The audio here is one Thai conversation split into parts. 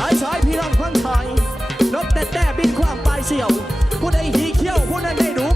สายสายพี่น้องพังไทยนกแต่แต่บินความปลายเสี่ยว ผู้ใดหีเขี้ยวผู้นั้นได้ดู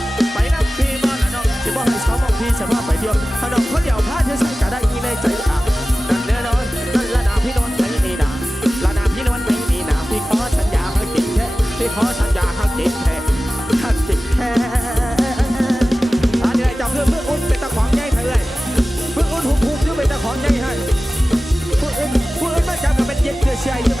Dzisiaj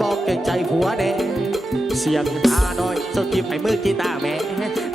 บอกเก่งใจหัวแน่เสียงตาน้อยสกิบให้มือกีตาแม่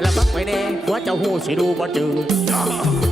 แล้วบักไว้แน่หัวเจ้าหูสิดูบ่จืด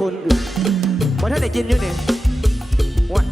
คนอื่นเพราะท่าได้กินอยู่เนี่ว่า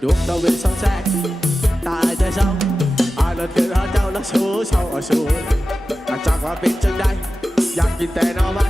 的路到尾上在，大街上，阿拉跟他叫了手手啊手，阿จักว่าเป็นจังไดอยากกินแต่หน่อไม้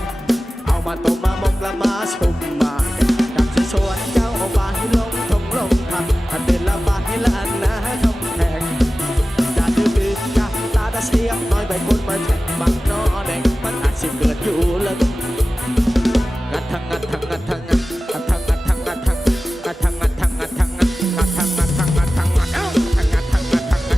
เอามาต้มมามกและมาชมมา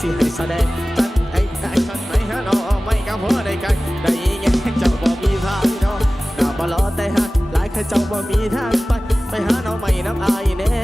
สิให้แสดงจันไอ้ไอ้ชันไหนฮะนอไม่กับหัวได้กันได้ยังเจ้าบ่มีทางเนอะหน้าบ่รอแต่ฮะหลายข้าเจ้าบ่มีทางไปไปหาน้องใหม่น้ำอายแน่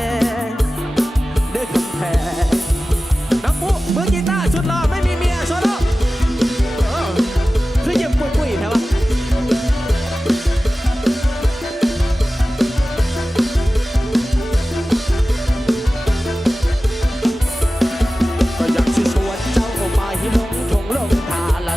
เด้อคำแพงน้ำปุ๊เมื่อกี้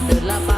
ตื่นละบป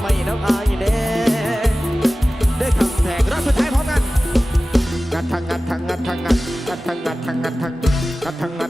ไม่น้องอายเด้ได้คำแทงรับสุดท้ายพร้อมกันงัดทางงัดทางงัดทางงัดงัดทางงัดทางงัดทางงัดทางงัด